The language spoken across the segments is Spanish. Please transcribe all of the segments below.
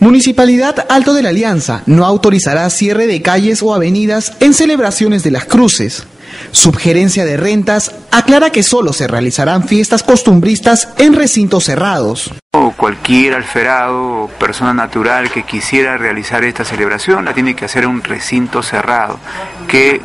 Municipalidad Alto de la Alianza no autorizará cierre de calles o avenidas en celebraciones de las cruces. Subgerencia de Rentas aclara que solo se realizarán fiestas costumbristas en recintos cerrados. Cualquier alferado o persona natural que quisiera realizar esta celebración la tiene que hacer en un recinto cerrado, que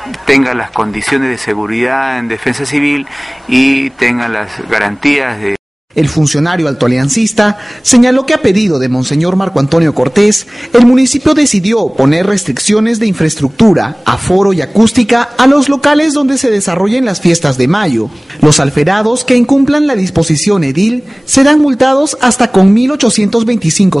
tenga las condiciones de seguridad en defensa civil y tenga las garantías de el funcionario altoaliancista señaló que a pedido de Monseñor Marco Antonio Cortés, el municipio decidió poner restricciones de infraestructura, aforo y acústica a los locales donde se desarrollen las fiestas de mayo. Los alferados que incumplan la disposición edil serán multados hasta con 1.825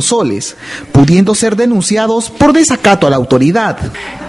soles, pudiendo ser denunciados por desacato a la autoridad.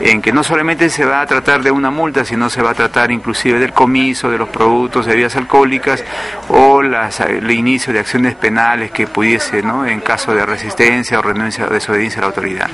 En que no solamente se va a tratar de una multa, sino se va a tratar inclusive del comiso de los productos de bebidas alcohólicas o las inicio de acciones penales que pudiese, ¿no? en caso de resistencia o renuncia o desobediencia a la autoridad.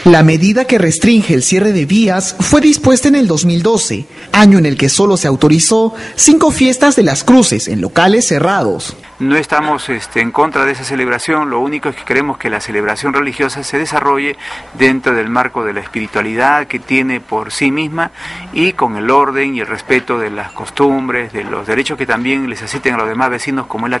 La medida que restringe el cierre de vías fue dispuesta en el 2012, año en el que solo se autorizó cinco fiestas de las cruces en locales cerrados. No estamos este, en contra de esa celebración, lo único es que queremos que la celebración religiosa se desarrolle dentro del marco de la espiritualidad que tiene por sí misma y con el orden y el respeto de las costumbres, de los derechos que también les asisten a los demás vecinos como es la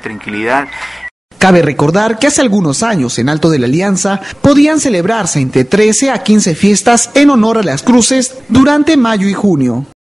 tranquilidad Cabe recordar que hace algunos años en Alto de la Alianza podían celebrarse entre 13 a 15 fiestas en honor a las cruces durante mayo y junio.